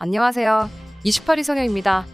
안녕하세요. 28위 소녀입니다.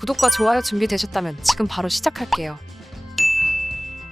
구독과 좋아요 준비되셨다면 지금 바로 시작할게요.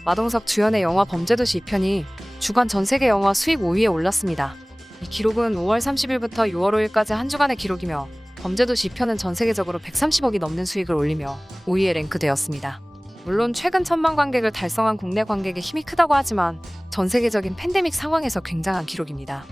마동석 주연의 영화 범죄도시 2편이 주간 전 세계 영화 수익 5위에 올랐습니다. 이 기록은 5월 30일부터 6월 5일까지 한 주간의 기록이며 범죄도시 2편은 전 세계적으로 130억이 넘는 수익을 올리며 5위에 랭크되었습니다. 물론 최근 천만 관객을 달성한 국내 관객의 힘이 크다고 하지만 전 세계적인 팬데믹 상황에서 굉장한 기록입니다.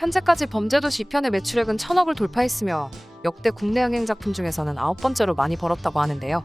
현재까지 범죄도시 2편의 매출액은 천억을 돌파했으며 역대 국내 흥행 작품 중에서는 아홉 번째로 많이 벌었다고 하는데요.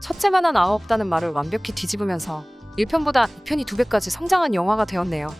첫째만한 아홉다는 말을 완벽히 뒤집으면서 1편보다 2편이 두 배까지 성장한 영화가 되었네요.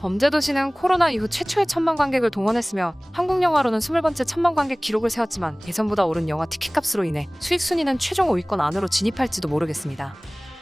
범죄도시는 코로나 이후 최초의 천만 관객을 동원했으며 한국 영화로는 20번째 천만 관객 기록을 세웠지만 예전보다 오른 영화 티켓값으로 인해 수익 순위는 최종 5위권 안으로 진입할지도 모르겠습니다.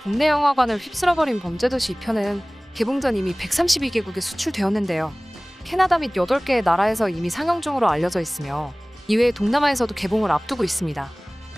국내 영화관을 휩쓸어버린 범죄도시 2편은 개봉 전 이미 132개국에 수출되었는데요. 캐나다 및 8개의 나라에서 이미 상영 중으로 알려져 있으며 이외에 동남아에서도 개봉을 앞두고 있습니다.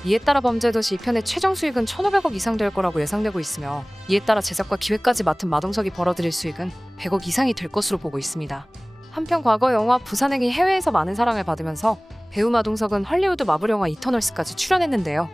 이에 따라 범죄도시 2편의 최종 수익은 1,500억 이상 될 거라고 예상되고 있으며 이에 따라 제작과 기획까지 맡은 마동석이 벌어들일 수익은 100억 이상이 될 것으로 보고 있습니다. 한편 과거 영화 부산행이 해외에서 많은 사랑을 받으면서 배우 마동석은 헐리우드 마블 영화 이터널스까지 출연했는데요.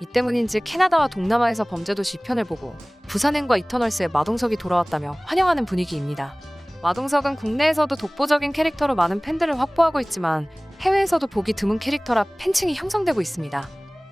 이 때문인지 캐나다와 동남아에서 범죄도시 2편을 보고 부산행과 이터널스에 마동석이 돌아왔다며 환영하는 분위기입니다. 마동석은 국내에서도 독보적인 캐릭터로 많은 팬들을 확보하고 있지만 해외에서도 보기 드문 캐릭터라 팬층이 형성되고 있습니다.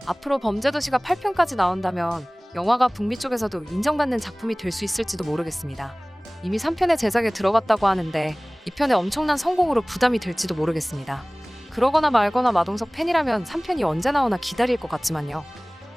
앞으로 범죄도시가 8편까지 나온다면 영화가 북미 쪽에서도 인정받는 작품이 될 수 있을지도 모르겠습니다. 이미 3편의 제작에 들어갔다고 하는데 2편의 엄청난 성공으로 부담이 될지도 모르겠습니다. 그러거나 말거나 마동석 팬이라면 3편이 언제 나오나 기다릴 것 같지만요.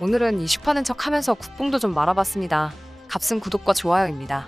오늘은 이슈파는 척 하면서 국뽕도 좀 말아봤습니다. 값은 구독과 좋아요입니다.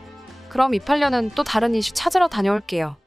그럼 28년은 또 다른 이슈 찾으러 다녀올게요.